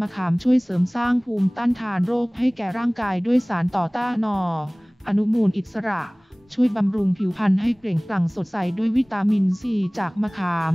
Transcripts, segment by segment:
มะขามช่วยเสริมสร้างภูมิต้านทานโรคให้แก่ร่างกายด้วยสารต่อต้านออนุมูลอิสระ ช่วยบำรุงผิวพรรณให้เปล่งปลั่งสดใสด้วยวิตามินซีจากมะขาม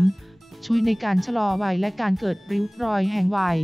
ช่วยในการชะลอวัยและการเกิดริ้วรอยแห่งวัย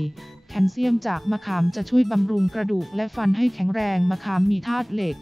แคลเซียมจากมะขามจะช่วยบำรุงกระดูกและฟันให้แข็งแรงมะขามมีธาตุเหล็ก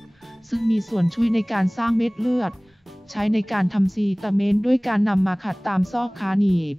ซึ่งมีส่วนช่วยในการสร้างเม็ดเลือด ใช้ในการทำซีตาเมนด้วยการนำมาขัดตามซอกขาหนีบ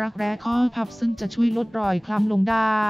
รักแร้ข้อพับซึ่งจะช่วยลดรอยคล้ำลงได้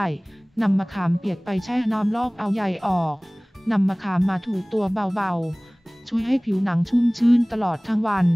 นำมะขามเปียกไปแช่น้ำลอกเอาใยออก นำมะขามมาถูตัวเบาๆ ช่วยให้ผิวหนังชุ่มชื้นตลอดทั้งวัน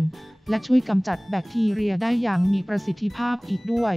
และช่วยกำจัดแบคทีเรียได้อย่างมีประสิทธิภาพอีกด้วย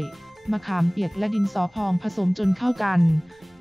มะขามเปียกและดินสอพองผสมจนเข้ากัน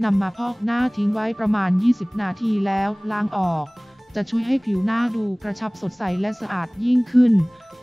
นำมาพอกหน้าทิ้งไว้ประมาณ 20 นาทีแล้วล้างออก จะช่วยให้ผิวหน้าดูกระชับสดใสและสะอาดยิ่งขึ้น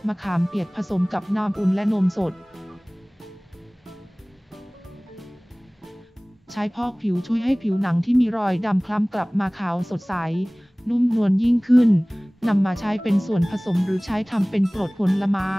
มะขามเปียกผสมกับน้ำอุ่นและนมสด ใช้พอกผิวช่วยให้ผิวหนังที่มีรอยดำคล้ำกลับมาขาวสดใส นุ่มนวลยิ่งขึ้นนำมาใช้เป็นส่วนผสมหรือใช้ทำเป็นกรดผลไม้